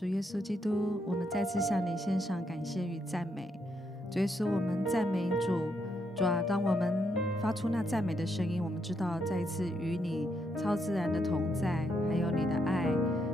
主耶稣基督，我们再次向你献上感谢与赞美。主耶稣，我们赞美主。主啊，当我们发出那赞美的声音，我们知道再一次与你超自然的同在，还有你的爱，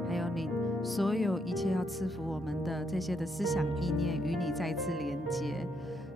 还有你所有一切要赐福我们的这些的思想意念，与你再一次连接。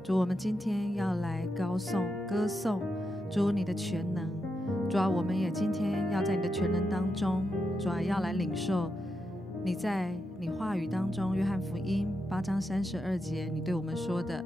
主，我们今天要来高颂、歌颂主你的全能。主啊，我们也今天要在你的全能当中，主啊，要来领受。你在你话语当中，《约翰福音》八章三十二节，你对我们说的：“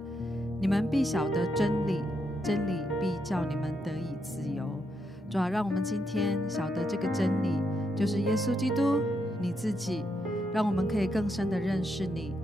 你们必晓得真理，真理必叫你们得以自由。”主啊，让我们今天晓得这个真理，就是耶稣基督你自己，让我们可以更深的认识你，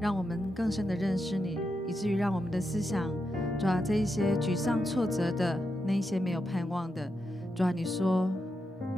让我们更深的认识你，以至于让我们的思想，主啊，这一些沮丧挫折的那一些没有盼望的，主啊，你说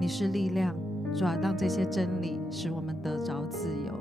你是力量。主啊，让这些真理使我们得着自由，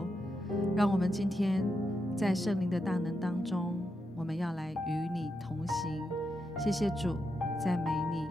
让我们今天在圣灵的大能当中，我们要来与你同行。谢谢主，赞美你。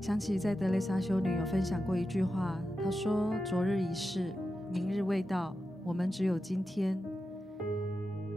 想起在德蕾莎修女有分享过一句话，她说：“昨日已逝，明日未到。”我们只有今天，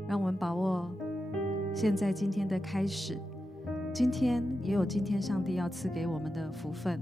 让我们把握现在今天的开始。今天也有今天上帝要赐给我们的福分，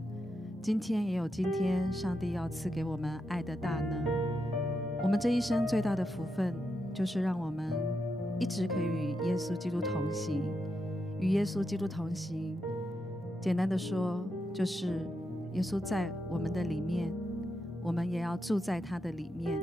今天也有今天上帝要赐给我们爱的大能。我们这一生最大的福分，就是让我们一直可以与耶稣基督同行。与耶稣基督同行，简单的说，就是耶稣在我们的里面，我们也要住在他的里面。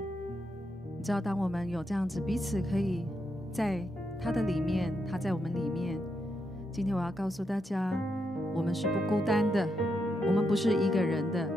你知道，当我们有这样子彼此可以在他的里面，他在我们里面。今天我要告诉大家，我们是不孤单的，我们不是一个人的，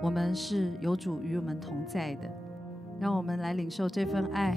我们是有主与我们同在的。让我们来领受这份爱，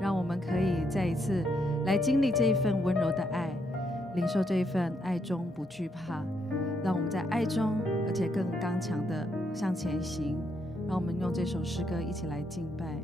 让我们可以再一次来经历这一份温柔的爱，领受这一份爱中不惧怕。让我们在爱中，而且更刚强的向前行。让我们用这首诗歌一起来敬拜。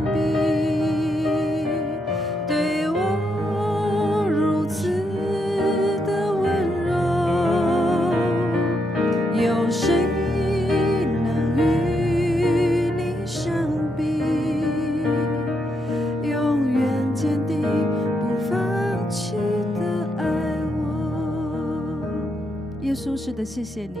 的谢谢你，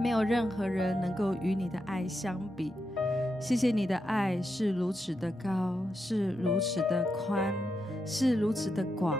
没有任何人能够与你的爱相比。谢谢你的爱是如此的高，是如此的宽，是如此的广，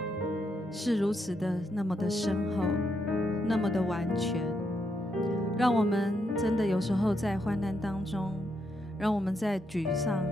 是如此的那么的深厚，那么的完全。让我们真的有时候在患难当中，让我们在沮丧，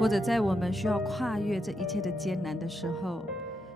或者在我们需要跨越这一切的艰难的时候，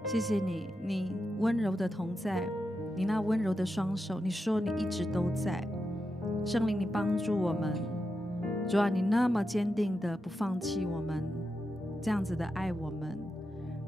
谢谢你，你温柔的同在。你那温柔的双手，你说你一直都在，圣灵，你帮助我们，主啊，你那么坚定的不放弃我们，这样子的爱我们，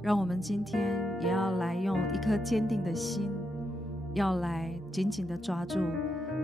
让我们今天也要来用一颗坚定的心，要来紧紧的抓住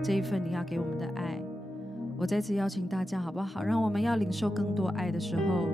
这一份你要给我们的爱。我再次邀请大家，好不好？让我们要领受更多爱的时候，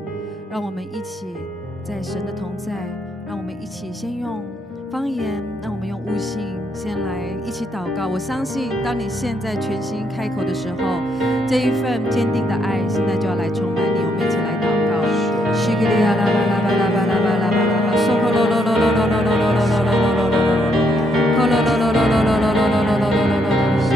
让我们一起在神的同在，让我们一起先用。方言，那我们用悟性先来一起祷告。我相信，当你现在全心开口的时候，这一份坚定的爱现在就要来充满你。我们一起来祷告。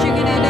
Shaking it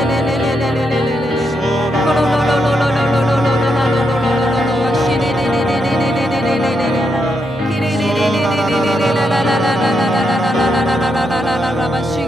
bless you.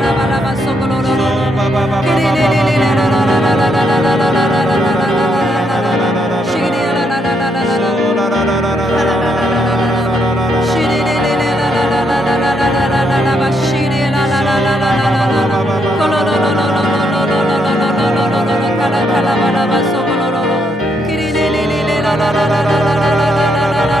Shigiri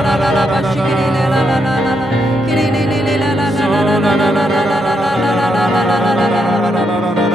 la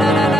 la la la la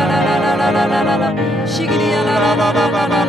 la la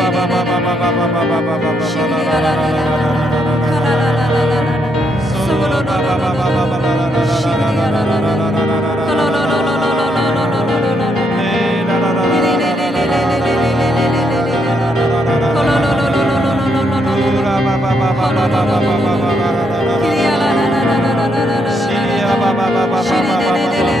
Shiri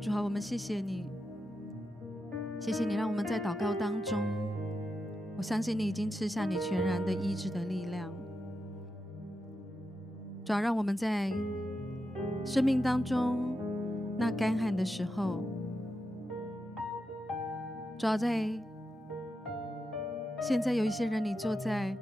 主啊，我们谢谢你，谢谢你让我们在祷告当中，我相信你已经吃下你全然的医治的力量。主要，让我们在生命当中那干旱的时候，主要在现在有一些人，你坐在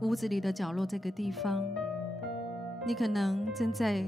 屋子里的角落这个地方，你可能正在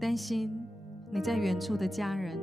担心。你在远处的家人，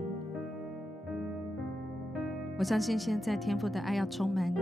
我相信现在天父的爱要充满你，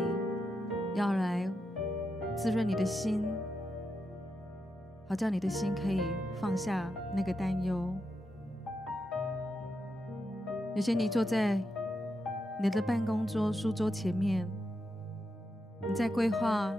要来滋润你的心，好叫你的心可以放下那个担忧。有些你坐在你的办公桌、书桌前面，你在规划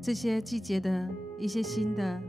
这些季节的一些新的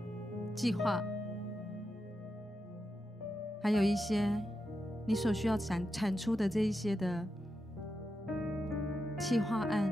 计划，还有一些你所需要产产出的这一些的企划案，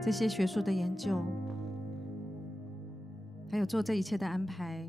这些学术的研究，还有做这一切的安排，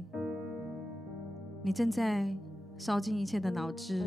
你正在。烧尽一切的脑汁，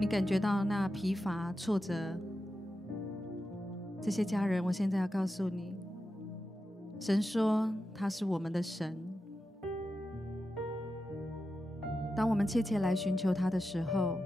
你感觉到那疲乏、挫折。这些家人，我现在要告诉你，神说他是我们的神。当我们切切来寻求他的时候，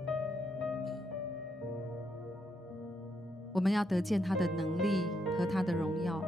我们要得见他的能力和他的荣耀。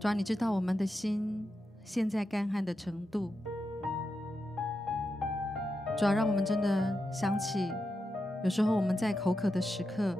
主啊，你知道我们的心。现在干旱的程度，主要让我们真的想起，有时候我们在口渴的时刻，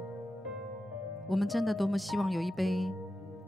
我们真的多么希望有一杯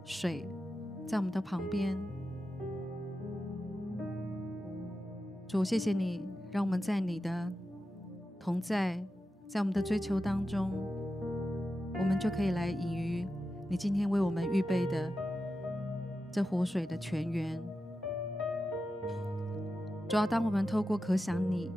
水在我们的旁边。主，谢谢你，让我们在你的同在，在我们的追求当中，我们就可以来饮于你今天为我们预备的这活水的泉源。主要当我们透过可想你，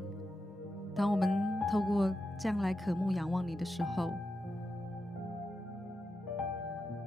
当我们透过这样来渴慕仰望你的时候，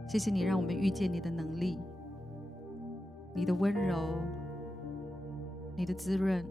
谢谢你让我们遇见你的能力，你的温柔，你的滋润。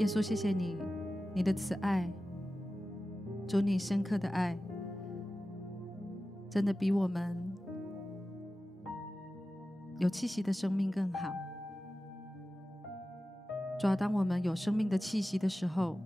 耶稣，谢谢你，你的慈爱，主你深刻的爱。真的比我们有气息的生命更好。主要当我们有生命的气息的时候，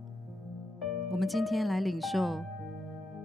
我们今天来领受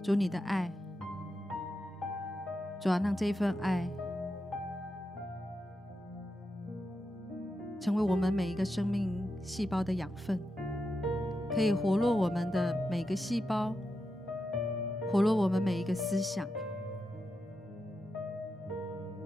主你的爱。主要让这一份爱成为我们每一个生命细胞的养分，可以活络我们的每个细胞，活络我们每一个思想。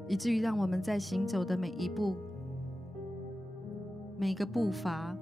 以至于让我们在行走的每一步、每一个步伐、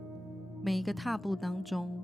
每一个踏步当中，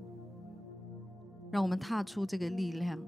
让我们踏出这个力量。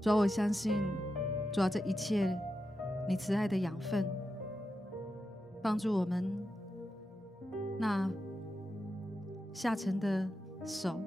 主啊，我相信，主啊，这一切你慈爱的养分，帮助我们那下沉的手、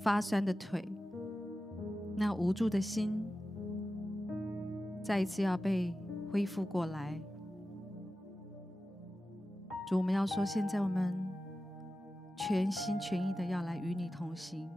发酸的腿、那无助的心。再一次要被恢复过来，主，我们要说，现在我们全心全意的要来与你同行。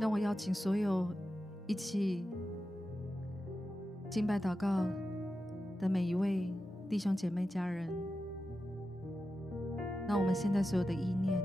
让我邀请所有一起敬拜祷告的每一位弟兄姐妹家人，那我们现在所有的意念。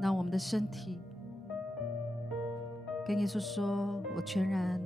让我们的身体跟耶稣说：“我全然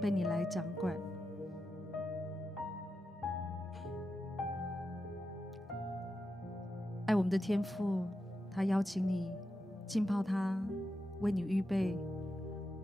被你来掌管。”爱我们的天父，他邀请你浸泡他，为你预备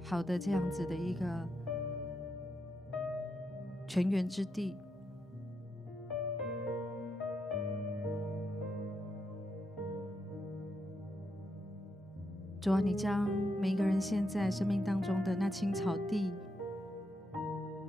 好的这样子的一个泉源之地。主啊，你将每一个人现在生命当中的那青草地、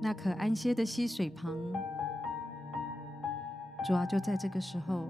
那可安歇的溪水旁，主啊，就在这个时候，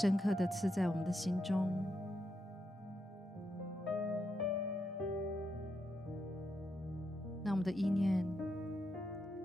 深刻的刺在我们的心中，的意念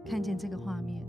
看见这个画面。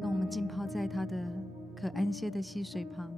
当我们浸泡在他的可安歇的溪水旁，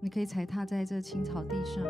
你可以踩踏在这青草地上，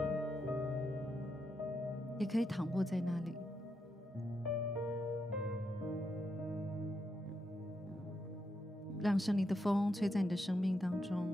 也可以躺卧在那里。让圣灵的风吹在你的生命当中，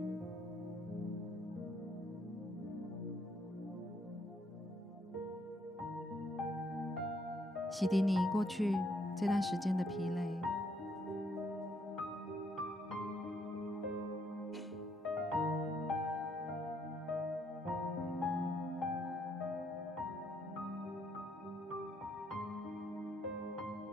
洗涤你过去这段时间的疲累。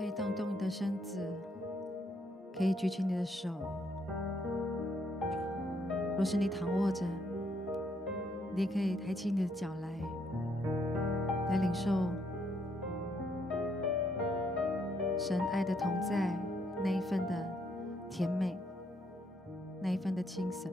可以动动你的身子，可以举起你的手。若是你躺卧着，你也可以抬起你的脚来，来领受神爱的同在那一份的甜美，那一份的轻省。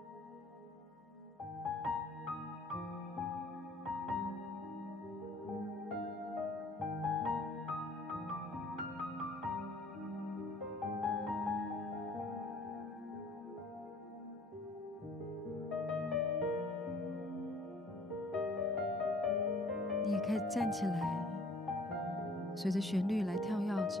随着旋律来跳跃着，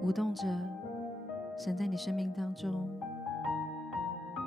舞动着，神在你生命当中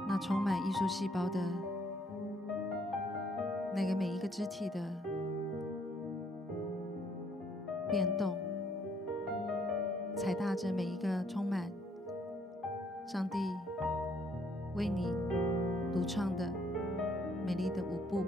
那充满艺术细胞的那个每一个肢体的变动，踩踏着每一个充满上帝为你独创的美丽的舞步。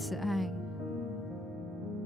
慈爱，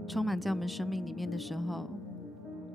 充满在我们生命里面的时候，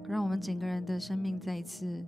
让我们整个人的生命再一次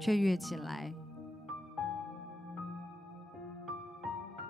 雀跃起来。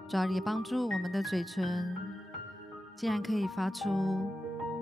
主要，也帮助我们的嘴唇，竟然可以发出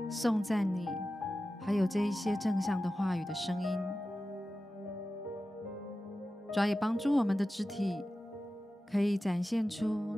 颂赞你，还有这一些正向的话语的声音。主要，也帮助我们的肢体，可以展现出。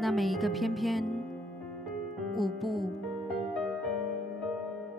那每一个翩翩舞步，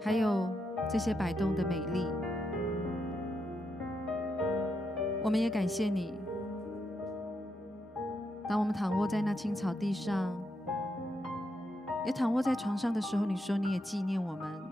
还有这些摆动的美丽，我们也感谢你。当我们躺卧在那青草地上，也躺卧在床上的时候，你说你也纪念我们。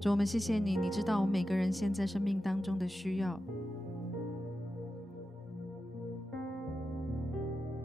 主，我们谢谢你，你知道我们每个人现在生命当中的需要。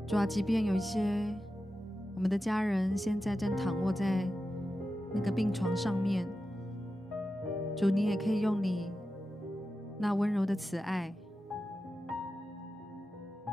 主啊，即便有一些我们的家人现在正躺卧在那个病床上面，主，你也可以用你那温柔的慈爱，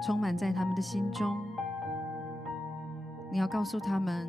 充满在他们的心中。你要告诉他们，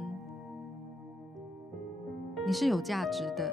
你是有价值的。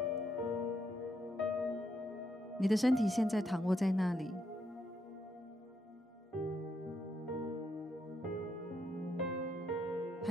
你的身体现在躺卧在那里，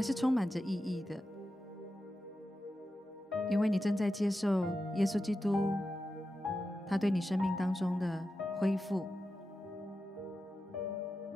是充满着意义的，因为你正在接受耶稣基督。他对你生命当中的恢复，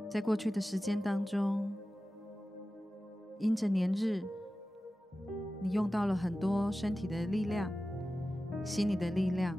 在过去的时间当中，因着年日，你用到了很多身体的力量、心理的力量，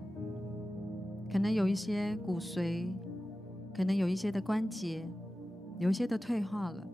可能有一些骨髓，可能有一些的关节，有一些的退化了，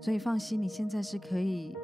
所以放心，你现在是可以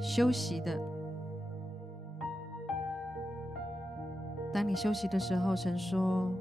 休息的。当你休息的时候，神说：“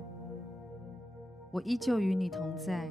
我依旧与你同在。”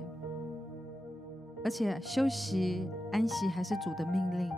而且休息安息还是主的命令。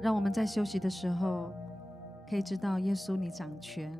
让我们在休息的时候，可以知道耶稣你掌权。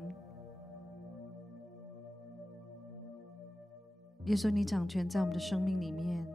耶稣你掌权在我们的生命里面。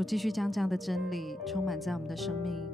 主继续将这样的真理充满在我们的生命，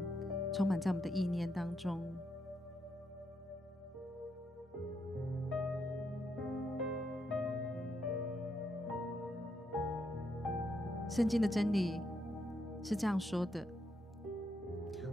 充满在我们的意念当中。圣经的真理是这样说的：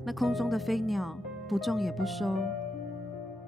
那空中的飞鸟不种也不收，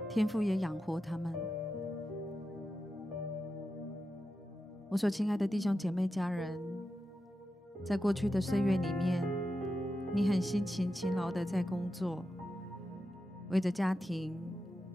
天父也养活他们。我所亲爱的弟兄姐妹家人，在过去的岁月里面，你很辛勤勤劳的在工作，为着家庭，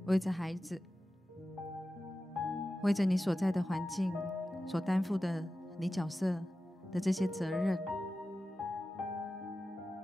为着孩子，为着你所在的环境所担负的你角色。的这些责任，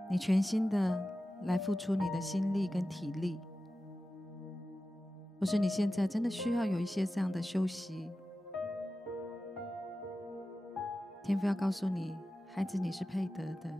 你全心的来付出你的心力跟体力，或是你现在真的需要有一些这样的休息，天父要告诉你，孩子你是配得的，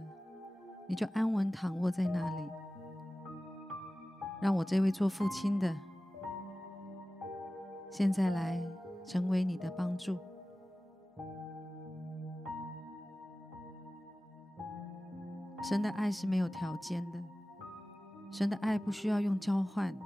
你就安稳躺卧在那里，让我这位做父亲的，现在来成为你的帮助。神的爱是没有条件的，神的爱不需要用交换，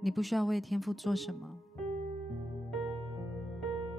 你不需要为天父做什么。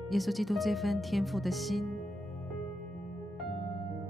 耶稣基督这份天父的心，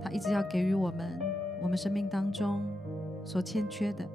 他一直要给予我们，我们生命当中所欠缺的。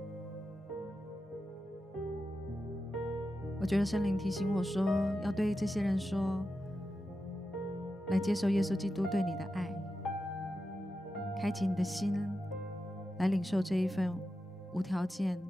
我觉得圣灵提醒我说，要对这些人说，来接受耶稣基督对你的爱。开启你的心，来领受这一份无条件、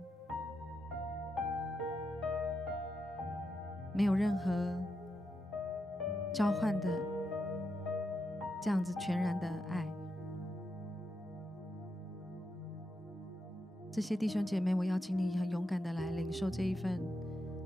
没有任何交换的这样子全然的爱。这些弟兄姐妹，我邀请你很勇敢的来领受这一份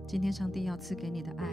今天上帝要赐给你的爱，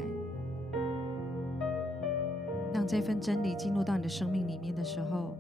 让这份真理进入到你的生命里面的时候。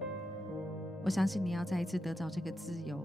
我相信你要再一次得着这个自由。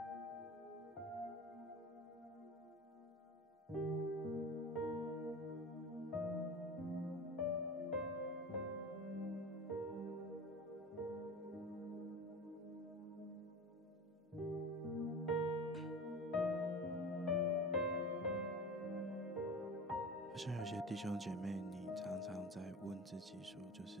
好像有些弟兄姐妹，你常常在问自己说，就是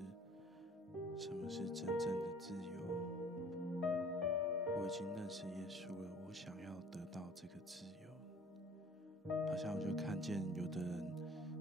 什么是真正的自由？我已经认识耶稣了，我想要得到这个自由。好像我就看见有的人，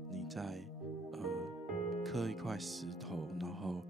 你在呃磕一块石头，然后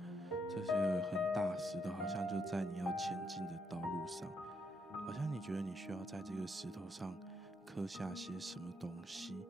这是很大石头，好像就在你要前进的道路上，好像你觉得你需要在这个石头上刻下些什么东西。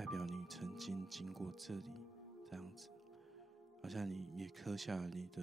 代表你曾经经过这里，这样子，好像你也刻下了你的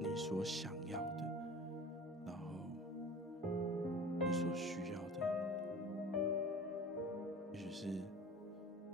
你所想要的，然后你所需要的，也许是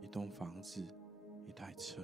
一栋房子、一台车，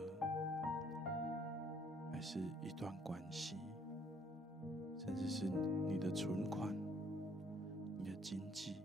还是一段关系，甚至是你的存款、你的经济。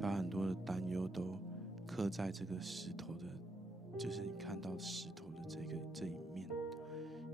把很多的担忧都刻在这个石头的，就是你看到石头的这个这一面，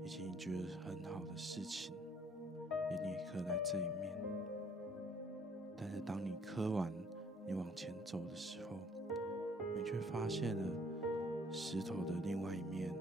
以及你觉得很好的事情，也你也刻在这一面。但是当你刻完，你往前走的时候，你却发现了石头的另外一面，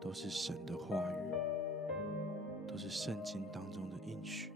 都是神的话语，都是圣经当中的应许，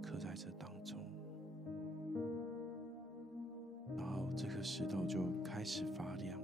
刻在这当石头就开始发亮，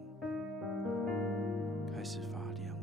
开始发亮，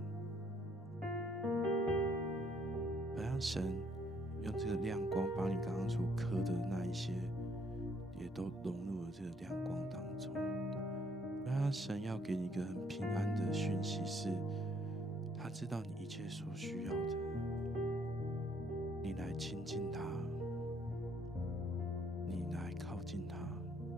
好像神用这个亮光把你刚刚所刻的那一些，也都融入了这个亮光当中。好像神要给你一个很平安的讯息是，他知道你一切所需要的，你来亲近他，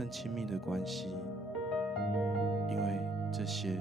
更亲密的关系，因为这些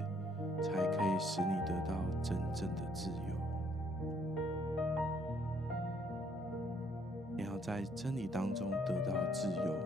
才可以使你得到真正的自由。你要在真理当中得到自由，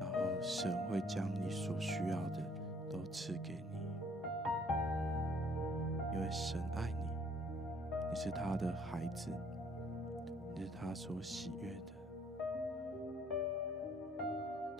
然后神会将你所需要的都赐给你，因为神爱你，你是他的孩子，你是他所喜悦的。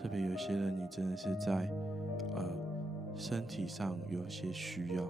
特别有些人，你真的是在呃身体上有些需要，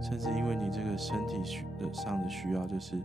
甚至因为你这个身体需的上的需要，就是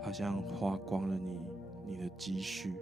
好像花光了你你的积蓄，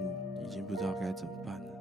你已经不知道该怎么办了。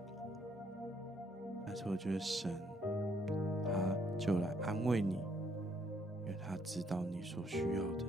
但是我觉得神他就来安慰你，因为他知道你所需要的，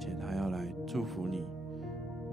且他要来祝福你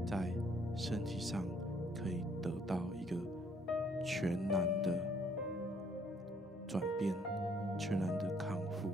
在身体上。可以得到一个全然的转变，全然的康复，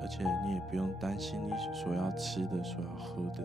而且你也不用担心你所要吃的、所要喝的，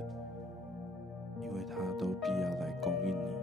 因为它都必要来供应你。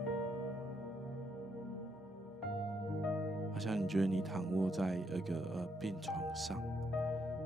好像你觉得你躺卧在一个呃病床上，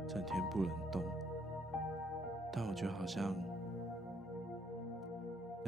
整天不能动，但我觉得好像。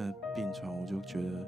那病床，我就觉得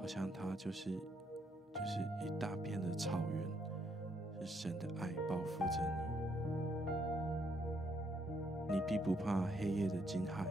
好像它就是就是一大片的草原，是神的爱包覆着你。你必不怕黑夜的惊骇，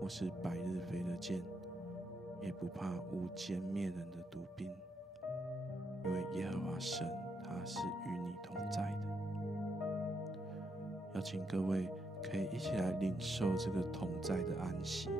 或是白日飞的箭，也不怕午间灭人的毒兵，因为耶和华神他是与你同在的。邀请各位可以一起来领受这个同在的安息。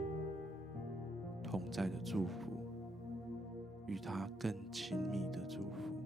同在的祝福，与他更亲密的祝福。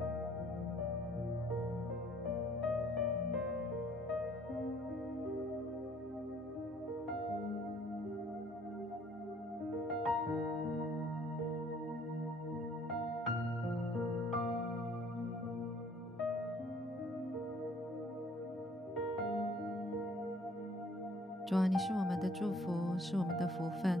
主啊，你是我们的祝福，是我们的福分。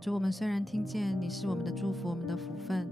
主，我们虽然听见你是我们的祝福，我们的福分，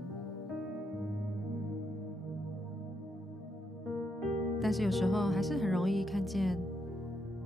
但是有时候还是很容易看见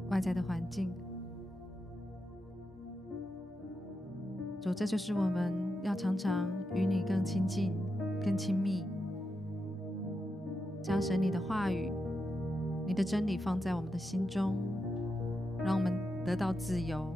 外在的环境。主，这就是我们要常常与你更亲近、更亲密，将神你的话语、你的真理放在我们的心中，让我们得到自由。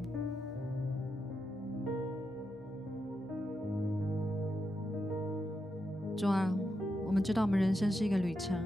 主啊，我们知道我们人生是一个旅程，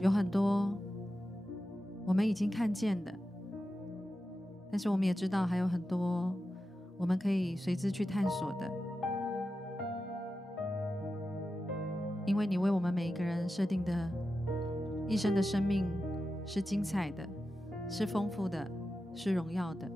有很多我们已经看见的，但是我们也知道还有很多。我们可以随之去探索的，因为你为我们每一个人设定的一生的生命是精彩的，是丰富的，是荣耀的。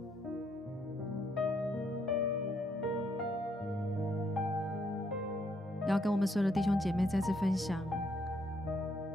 要跟我们所有的弟兄姐妹再次分享，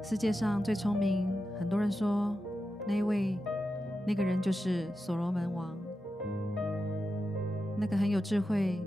世界上最聪明，很多人说那一位那个人就是所罗门王。那个很有智慧，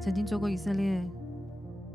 曾经做过以色列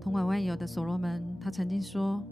统管万有的所罗门，他曾经说：“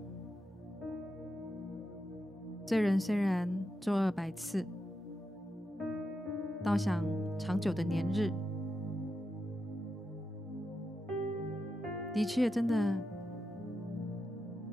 罪人虽然作恶百次，倒想长久的年日。”的确，真的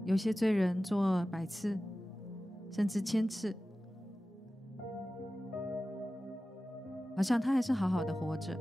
有些罪人作恶百次，甚至千次。好像他还是好好的活着，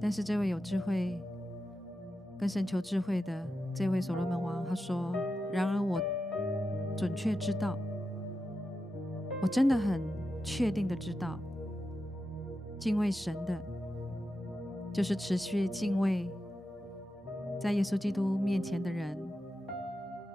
但是这位有智慧、跟神求智慧的这位所罗门王，他说：“然而我准确知道，我真的很确定的知道，敬畏神的，就是持续敬畏在耶稣基督面前的人，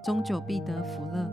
终久必得福乐。”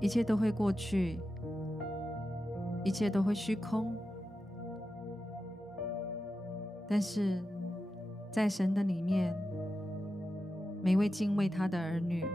一切都会过去，一切都会虚空，但是在神的里面，每位敬畏他的儿女，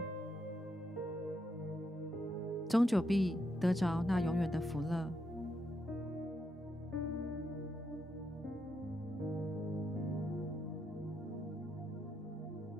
终久必得着那永远的福乐。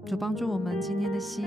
主帮助我们今天的心，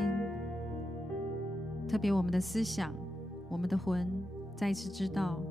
特别我们的思想。我们的魂再一次知道，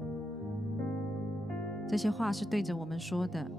这些话是对着我们说的。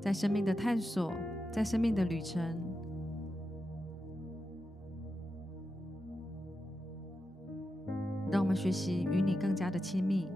在生命的探索，在生命的旅程，让我们学习与你更加的亲密。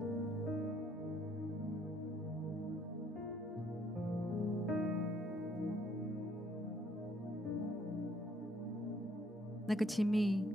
那个亲密，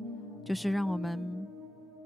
就是让我们。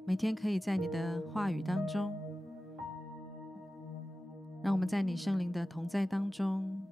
每天可以在你的话语当中，让我们在你圣灵的同在当中，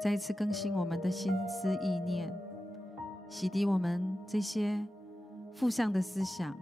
再一次更新我们的心思意念，洗涤我们这些负向的思想，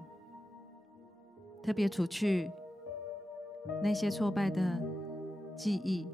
特别除去那些挫败的记忆，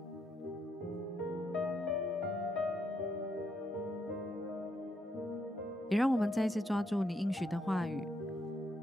也让我们再一次抓住你应许的话语。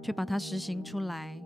却把它实行出来。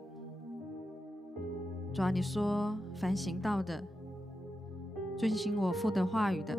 主啊，你说凡行道的，遵行我父的话语的，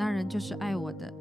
那人就是爱我的。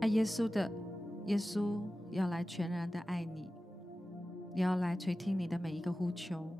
爱耶稣的，耶稣要来全然的爱你，你要来垂听你的每一个呼求。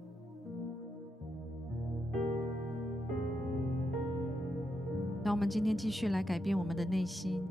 那我们今天继续来改变我们的内心。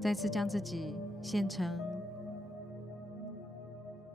再次将自己献成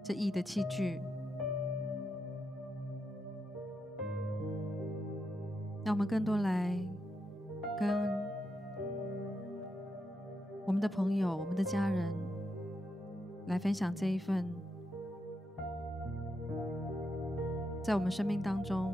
这义的器具，让我们更多来跟我们的朋友、我们的家人来分享这一份在我们生命当中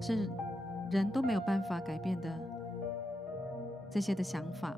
是人都没有办法改变的这些的想法。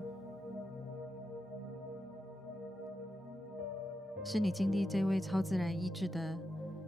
是你经历这位超自然意志的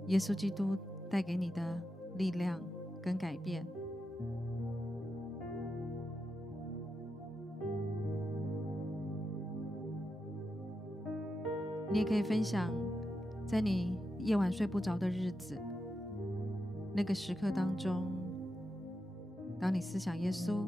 耶稣基督带给你的力量跟改变。你也可以分享，在你夜晚睡不着的日子，那个时刻当中，当你思想耶稣，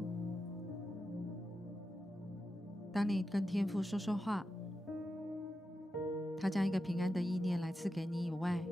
当你跟天父说说话，他将一个平安的意念来赐给你以外，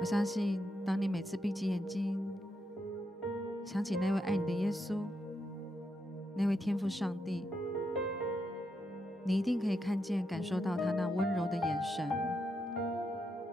我相信，当你每次闭起眼睛，想起那位爱你的耶稣，那位天赋上帝。你一定可以看见、感受到他那温柔的眼神，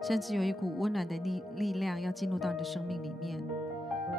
甚至有一股温暖的力力量要进入到你的生命里面，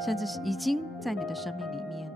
甚至是已经在你的生命里面。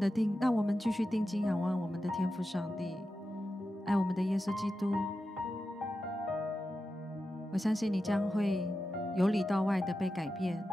们的定，让我们继续定睛仰望我们的天父上帝，爱我们的耶稣基督。我相信你将会由里到外的被改变，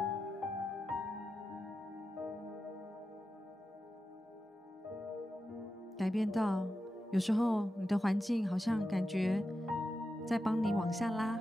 改变到有时候你的环境好像感觉在帮你往下拉，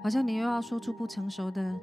好像你又要说出不成熟的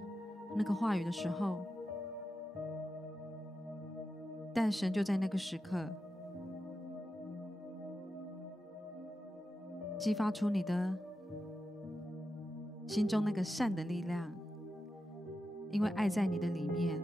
那个话语的时候，但神就在那个时刻激发出你的。心中那个善的力量，因为爱在你的里面，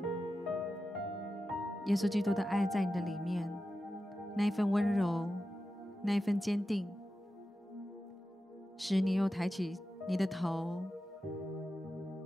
耶稣基督的爱在你的里面，那一份温柔，那一份坚定，使你又抬起你的头，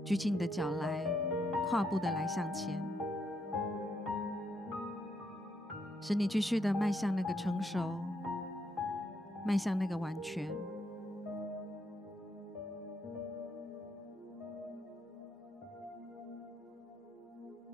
举起你的脚来，跨步的来向前，使你继续的迈向那个成熟，迈向那个完全。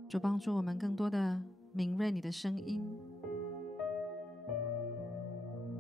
主帮助我们更多的敏锐你的声音，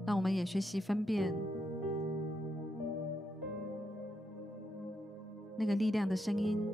让我们也学习分辨那个力量的声音。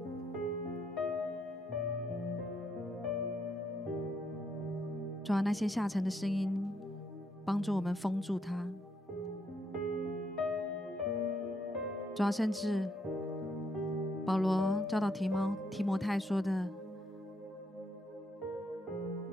主啊，那些下沉的声音，帮助我们封住它。主啊，甚至保罗教导提摩提摩太说的。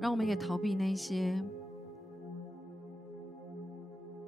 让我们也逃避那些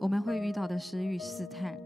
我们会遇到的失与试探。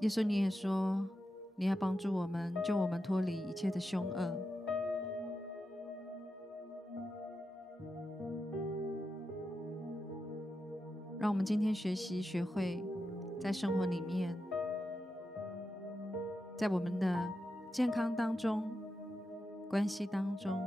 耶稣，你也说你要帮助我们，救我们脱离一切的凶恶。让我们今天学习，学会在生活里面。在我们的健康当中、关系当中、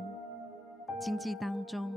经济当中，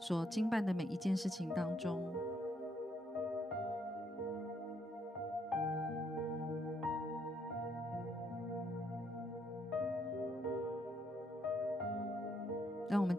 所经办的每一件事情当中，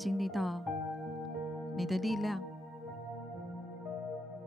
经历到你的力量，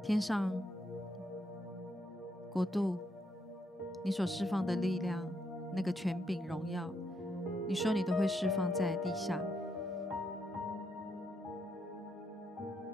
天上国度。你所释放的力量，那个权柄、荣耀，你说你都会释放在地下。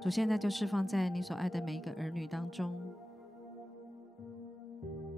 主现在就释放在你所爱的每一个儿女当中，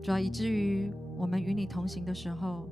主要以至于我们与你同行的时候，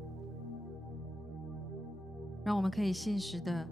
让我们可以信实的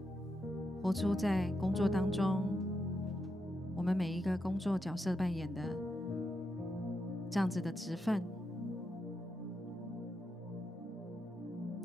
活出在工作当中，我们每一个工作角色扮演的这样子的职分。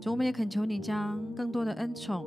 主，我们也恳求你将更多的恩宠，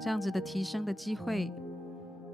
这样子的提升的机会，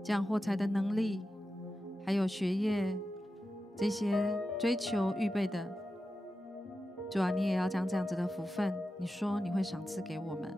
这样获财的能力，还有学业这些追求预备的，主啊，你也要将这样子的福分，你说你会赏赐给我们。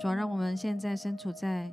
主要，让我们现在身处在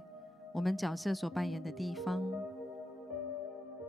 我们角色所扮演的地方，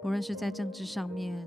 不论是在政治上面。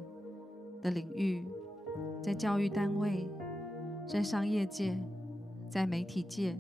的领域，在教育单位，在商业界，在媒体界，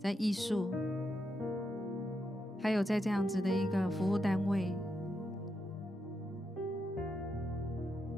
在艺术，还有在这样子的一个服务单位，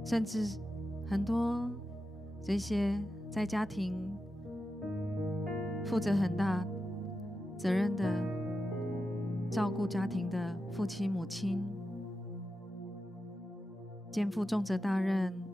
甚至很多这些在家庭负责很大责任的照顾家庭的父亲母亲，肩负重责大任，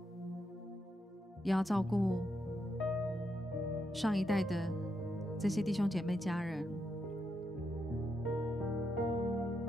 也要照顾上一代的这些弟兄姐妹家人。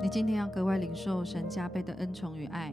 你今天要格外领受神加倍的恩宠与爱，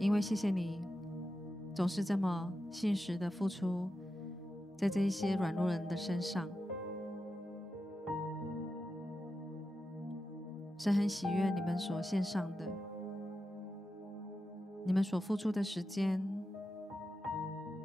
因为谢谢你总是这么信实的付出在这一些软弱人的身上。神很喜悦你们所献上的，你们所付出的时间，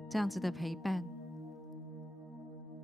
这样子的陪伴，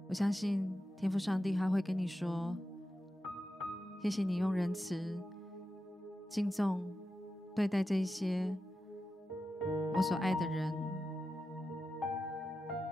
我相信天父上帝他会跟你说。谢谢你用仁慈、敬重对待这一些我所爱的人。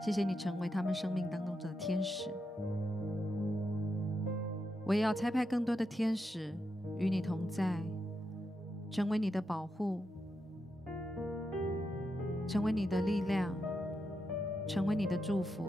谢谢你成为他们生命当中的天使。我也要差派更多的天使与你同在，成为你的保护，成为你的力量，成为你的祝福。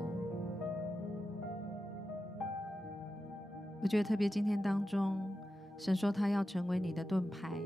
我觉得特别今天当中，神说他要成为你的盾牌。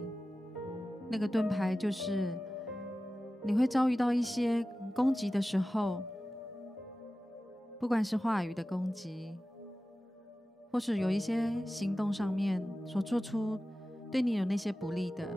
那个盾牌就是你会遭遇到一些攻击的时候，不管是话语的攻击，或是有一些行动上面所做出对你有那些不利的，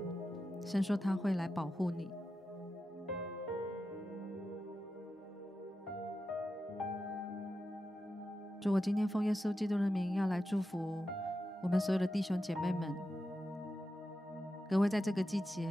神说他会来保护你。主，我今天奉耶稣基督的名要来祝福我们所有的弟兄姐妹们。各位，在这个季节，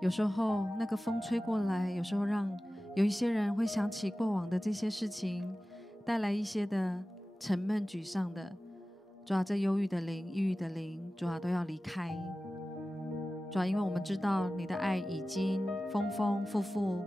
有时候那个风吹过来，有时候让有一些人会想起过往的这些事情，带来一些的沉闷、沮丧的。主啊，这忧郁的灵、抑郁的灵，主啊，都要离开。主啊，因为我们知道你的爱已经丰丰富富、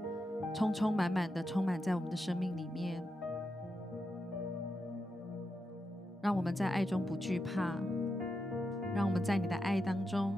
充充满满的充满在我们的生命里面。让我们在爱中不惧怕，让我们在你的爱当中，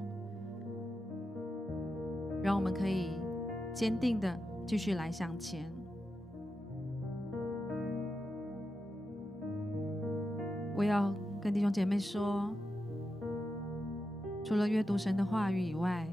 让我们可以坚定的继续来向前。我要跟弟兄姐妹说，除了阅读神的话语以外，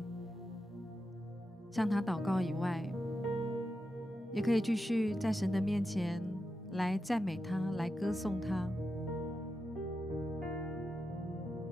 向他祷告以外，也可以继续在神的面前来赞美他，来歌颂他。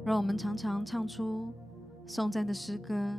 让我们常常唱出颂赞的诗歌，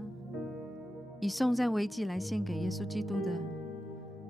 以颂赞为祭来献给耶稣基督的。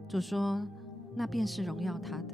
主说：“那便是荣耀他的。”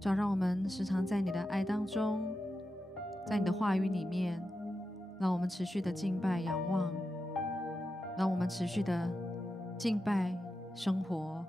主，让我们时常在你的爱当中，在你的话语里面，让我们持续的敬拜仰望，让我们持续的敬拜生活。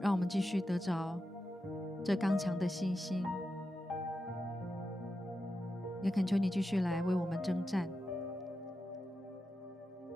让我们继续得着这刚强的信心，也恳求你继续来为我们征战。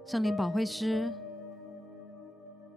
圣灵保惠师，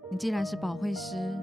你既然是保惠师，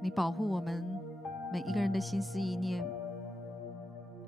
你保护我们每一个人的心思意念。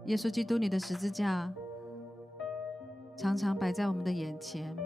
耶稣基督，你的十字架常常摆在我们的眼前，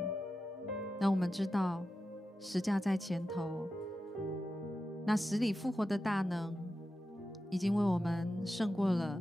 让我们知道十架在前头。那死里复活的大能，已经为我们胜过了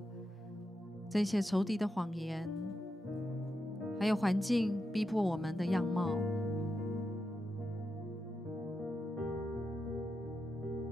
这些仇敌的谎言，还有环境逼迫我们的样貌。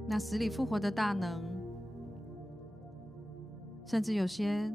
那死里复活的大能，甚至有些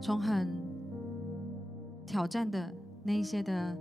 从很挑战的那一些的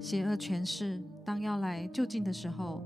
邪恶权势。当要来就近的时候，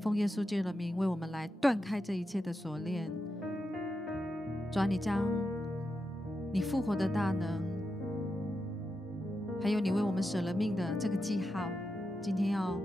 奉耶稣基督的名为我们来断开这一切的锁链。主啊，你将你复活的大能，还有你为我们舍了命的这个记号，今天要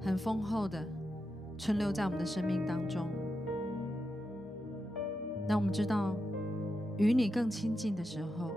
很丰厚的存留在我们的生命当中。让我们知道，与你更亲近的时候，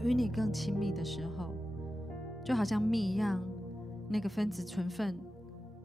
与你更亲密的时候，就好像蜜一样。那个分子纯分、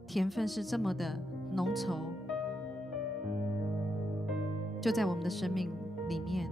甜分是这么的浓稠，就在我们的生命里面，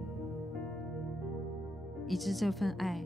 以致这份爱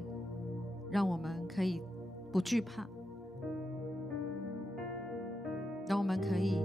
让我们可以不惧怕，让我们可以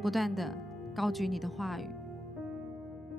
不断的高举你的话语，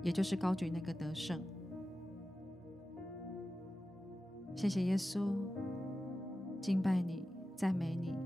也就是高举那个得胜。谢谢耶稣，敬拜你，赞美你。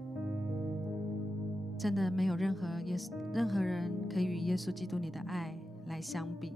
真的没有任何耶稣，任何人可以与耶稣基督你的爱来相比。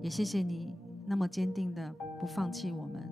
也谢谢你那么坚定的不放弃我们，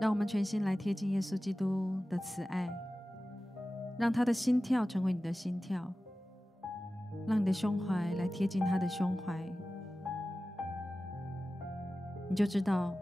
让我们全心来贴近耶稣基督的慈爱，让他的心跳成为你的心跳，让你的胸怀来贴近他的胸怀，你就知道。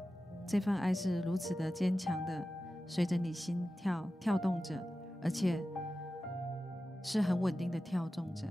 这份爱是如此的坚强的，随着你心跳跳动着，而且是很稳定的跳动着，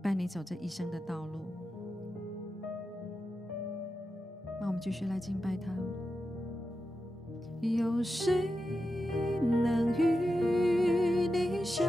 伴你走这一生的道路。继续来敬拜他。有谁能与你相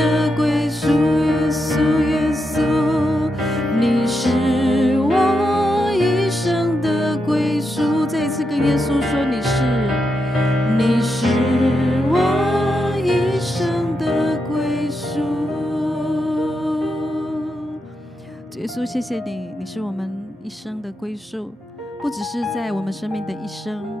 一生。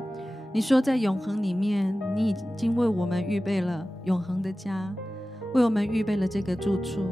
你说在永恒里面，你已经为我们预备了永恒的家，为我们预备了这个住处。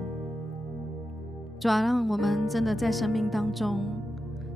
主啊，让我们真的在生命当中，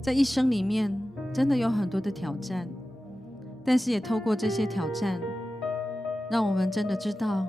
在一生里面，真的有很多的挑战，但是也透过这些挑战，让我们真的知道，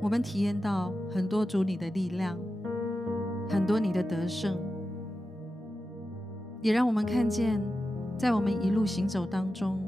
我们体验到很多主你的力量。很多你的得胜，也让我们看见，在我们一路行走当中，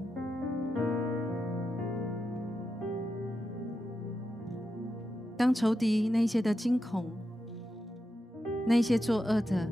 当仇敌那些的惊恐，那些作恶的，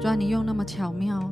主啊，你用那么巧妙、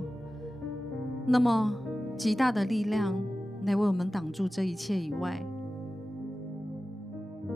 那么极大的力量来为我们挡住这一切以外，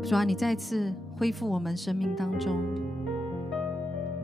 主啊，你再次恢复我们生命当中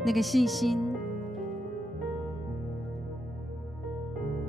那个信心。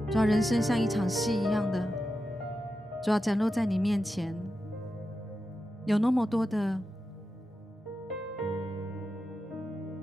主要，人生像一场戏一样的，主要，展露在你面前，有那么多的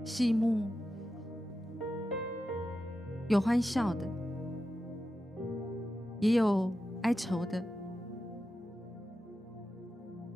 戏幕，有欢笑的，也有哀愁的。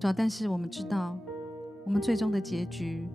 主要，但是我们知道，我们最终的结局，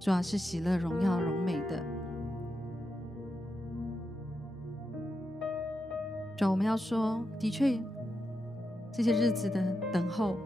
主要是喜乐、荣耀、荣美的。主要我们要说，的确，这些日子的等候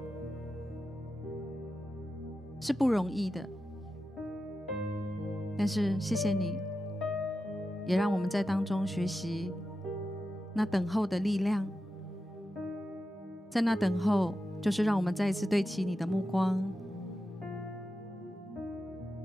是不容易的。但是谢谢你，也让我们在当中学习那等候的力量。在那等候，就是让我们再一次对齐你的目光，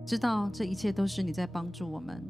知道这一切都是你在帮助我们。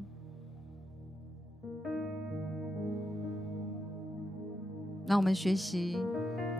让我们学习，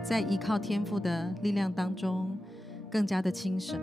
在依靠天赋的力量当中，更加的轻省。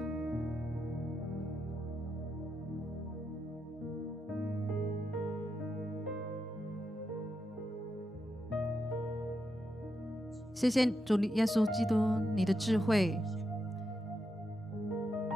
谢谢主耶稣基督，你的智慧，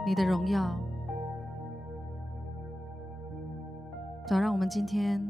你的荣耀，主要让我们今天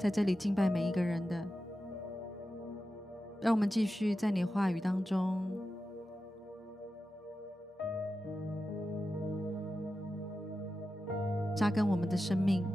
在这里敬拜每一个人的。让我们继续在你话语当中扎根我们的生命，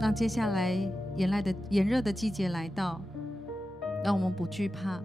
让接下来炎来的炎热的季节来到，让我们不惧怕，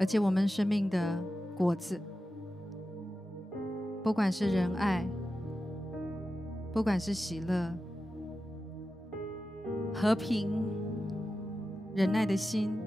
而且我们生命的果子，不管是仁爱。不管是喜乐、和平、忍耐的心，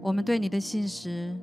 我们对你的信实，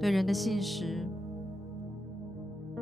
对人的信实，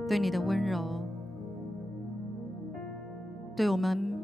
对你的温柔，对我们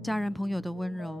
家人朋友的温柔，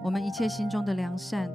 我们一切心中的良善。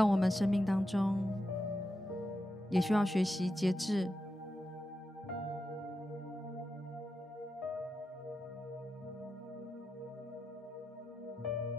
让我们生命当中也需要学习节制，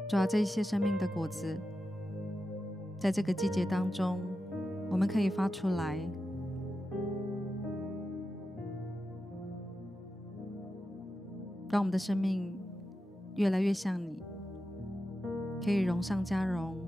主要这一些生命的果子，在这个季节当中，我们可以发出来，让我们的生命越来越像你，可以荣上加荣。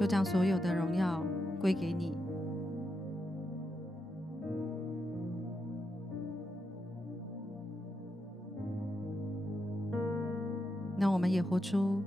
就将所有的荣耀归给你。那我们也活出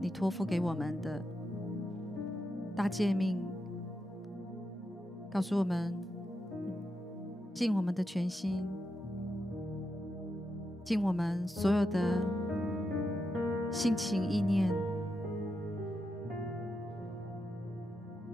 你托付给我们的大诫命，告诉我们尽我们的全心，尽我们所有的心情意念。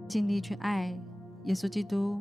尽力去爱耶稣基督，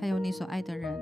还有你所爱的人，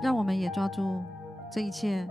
让我们也抓住这一切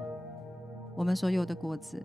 我们所有的果子。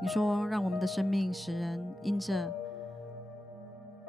你说，让我们的生命使人因着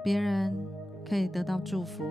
别人可以得到祝福，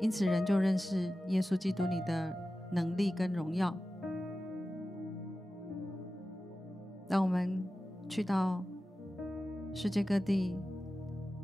因此人就认识耶稣基督你的能力跟荣耀。让我们。去到世界各地，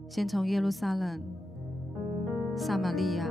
先从耶路撒冷、撒玛利亚，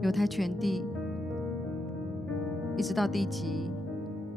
犹太全地，一直到地极，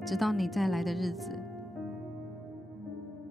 直到你再来的日子，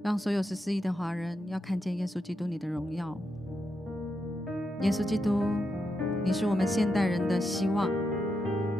让所有十四亿的华人要看见耶稣基督你的荣耀。耶稣基督，你是我们现代人的希望；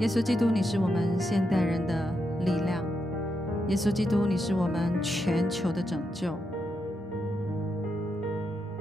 耶稣基督，你是我们现代人的力量；耶稣基督，你是我们全球的拯救。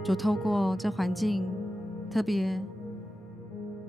主透过这环境，特别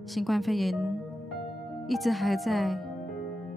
新冠肺炎一直还在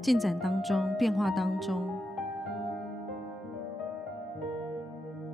进展当中、变化当中，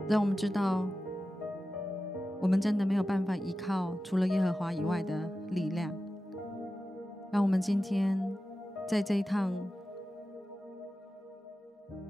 让我们知道，我们真的没有办法依靠除了耶和华以外的力量。让我们今天在这一趟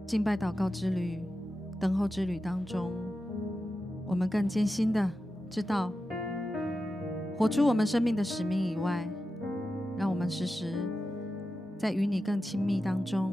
敬拜祷告之旅、等候之旅当中。我们更艰辛的知道，活出我们生命的使命以外，让我们时时在与你更亲密当中，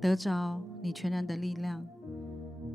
得着你全然的力量，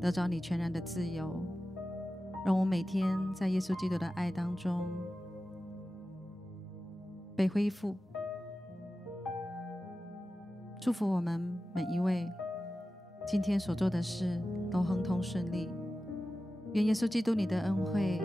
得着你全然的自由。让我每天在耶稣基督的爱当中被恢复。祝福我们每一位。今天所做的事都亨通顺利，愿耶稣基督你的恩惠、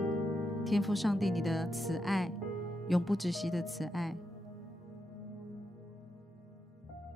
天父上帝你的慈爱、永不止息的慈爱，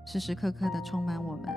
时时刻刻的充满我们，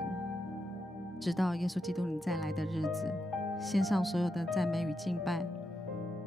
直到耶稣基督你再来的日子。献上所有的赞美与敬拜，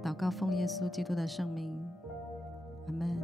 祷告奉耶稣基督的圣名。阿门